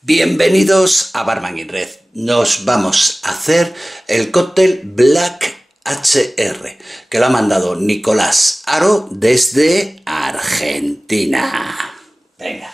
Bienvenidos a Barman y Red. Nos vamos a hacer el cóctel Black HR, que lo ha mandado Nicolás Aro desde Argentina. Venga,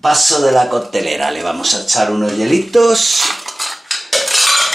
paso de la coctelera, le vamos a echar unos hielitos.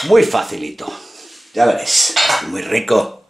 Muy facilito, ya veréis, muy rico.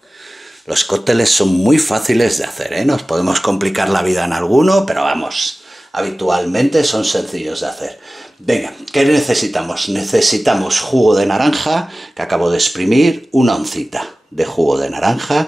Los cócteles son muy fáciles de hacer, ¿eh? Nos podemos complicar la vida en alguno, pero vamos, habitualmente son sencillos de hacer. Venga, ¿qué necesitamos? Necesitamos jugo de naranja, que acabo de exprimir, una oncita de jugo de naranja,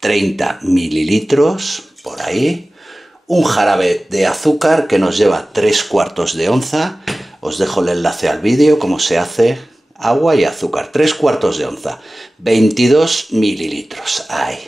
30 mililitros, por ahí, un jarabe de azúcar que nos lleva 3 cuartos de onza, os dejo el enlace al vídeo, cómo se hace agua y azúcar, 3 cuartos de onza, 22 mililitros, ahí.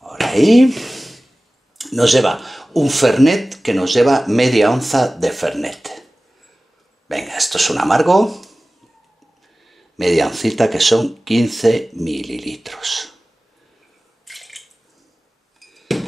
Por ahí, nos lleva un Fernet que nos lleva media onza de Fernet. Venga, esto es un amargo. Media oncita que son 15 mililitros.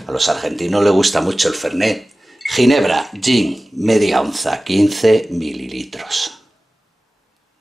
A los argentinos les gusta mucho el Fernet. Ginebra, gin, media onza, 15 mililitros.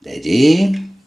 De gin,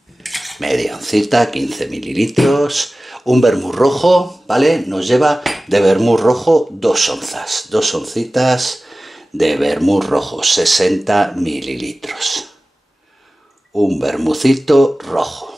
media oncita, 15 mililitros. Un vermú rojo, ¿vale? Nos lleva de vermú rojo dos onzas, dos oncitas de vermú rojo, 60 mililitros. Un vermucito rojo,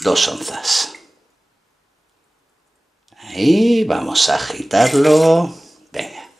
dos onzas. Ahí, vamos a agitarlo. Venga.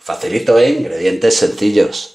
Facilito, ¿eh? Ingredientes sencillos.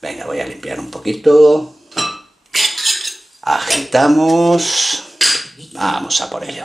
Venga, voy a limpiar un poquito. Agitamos. Vamos a por ello.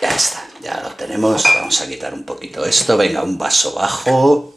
Ya está, ya lo tenemos. Vamos a quitar un poquito esto. Venga, un vaso bajo.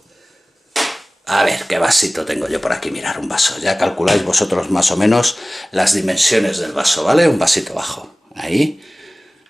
A ver, ¿qué vasito tengo yo por aquí? Mirar, un vaso. Ya calculáis vosotros más o menos las dimensiones del vaso, ¿vale? Un vasito bajo. Ahí.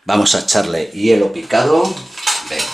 Vamos a echarle hielo picado. Venga.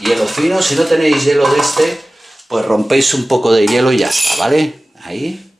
Hielo fino. Si no tenéis hielo de este, pues rompéis un poco de hielo y ya está, ¿vale? Ahí.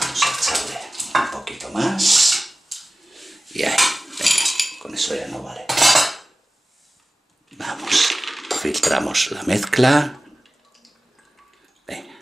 Vamos a echarle un poquito más. Y ahí. Venga. Con eso ya no vale. Vamos. Filtramos la mezcla. Venga.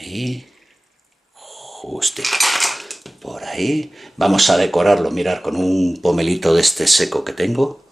Ahí. Justito Vamos a decorarlo, mirar, con un pomelito de este seco que tengo.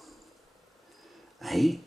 Ahí.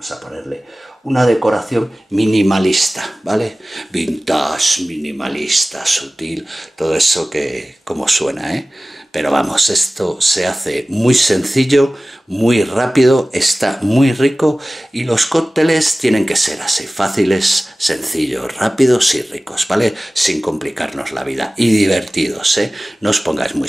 Vamos a ponerle una decoración minimalista, ¿vale? Vintage, minimalista, sutil, todo eso que como suena, ¿eh? Pero vamos, esto se hace muy sencillo, muy rápido, está muy rico y los cócteles tienen que ser así, fáciles, sencillos, rápidos y ricos, ¿vale? Sin complicarnos la vida y divertidos, ¿eh? No os pongáis muy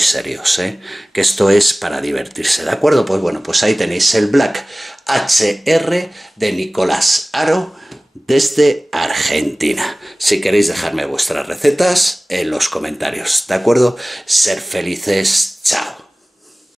serios, ¿eh? Que esto es para divertirse, ¿de acuerdo? Pues bueno, pues ahí tenéis el Black HR de Nicolás Aro desde Argentina. Si queréis dejarme vuestras recetas en los comentarios, ¿de acuerdo? Ser felices, chao.